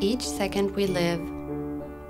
Each second we live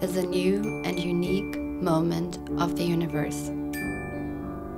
is a new and unique moment of the universe.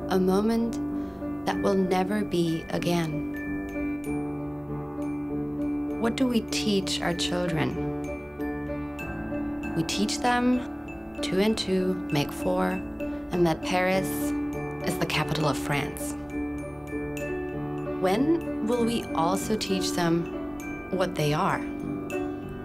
A moment that will never be again. What do we teach our children? We teach them two and two make four, and that Paris is the capital of France. When will we also teach them what they are?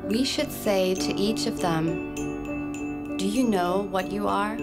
We should say to each of them, Do you know what you are?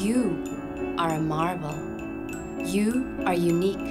You are a marvel. You are unique.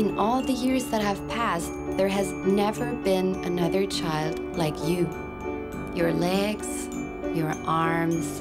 In all the years that have passed, there has never been another child like you. Your legs, your arms,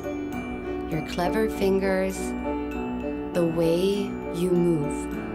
your clever fingers, the way you move.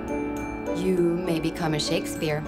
You may become a Shakespeare,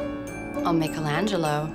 a Michelangelo,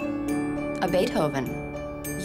a Beethoven.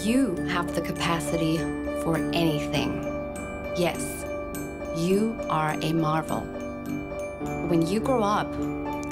You have the capacity for anything. Yes, you are a marvel. When you grow up,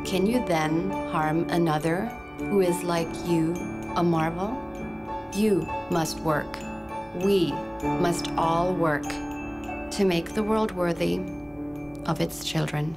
can you then harm another who is like you, a marvel? You must work. We must all work to make the world worthy of its children.